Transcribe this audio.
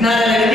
Nada de